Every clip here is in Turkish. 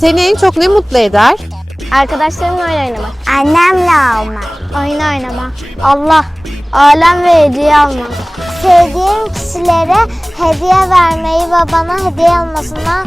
Seni en çok ne mutlu eder? Arkadaşlarımla oyun oynamak. Annemle almak. Oyun oynamak. Allah. Alem ve hediye almak. Sevdiğim kişilere hediye vermeyi ve bana hediye almasından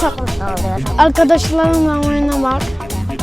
çok mutlu oluyorum. Arkadaşlarımla oynamak.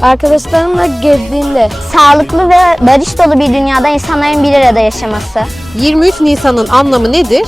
Arkadaşlarımla gezdiğimde. Sağlıklı ve barış dolu bir dünyada insanların bir arada yaşaması. 23 Nisan'ın anlamı nedir?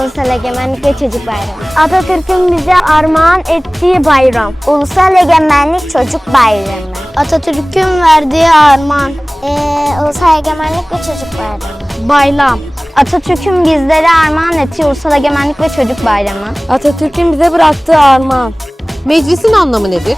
Ulusal Egemenlik ve Çocuk Bayramı. Atatürk'ün bize armağan ettiği bayram. Ulusal Egemenlik Çocuk Bayramı. Atatürk'ün verdiği armağan. Ee, Ulusal Egemenlik ve Çocuk Bayramı. Bayram. Atatürk'ün bizlere armağan ettiği Ulusal Egemenlik ve Çocuk Bayramı. Atatürk'ün bize bıraktığı armağan. Meclisin anlamı nedir?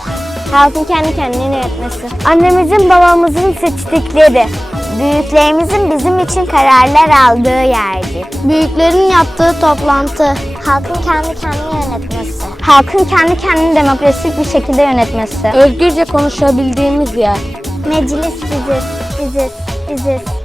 Halkın kendi kendini yönetmesi. Annemizin babamızın seçtikleri. Büyüklerimizin bizim için kararlar aldığı yerdir. Büyüklerin yaptığı toplantı. Halkın kendi kendini yönetmesi. Halkın kendi kendini demokratik bir şekilde yönetmesi. Özgürce konuşabildiğimiz yer. Meclis biziz, biziz, biziz.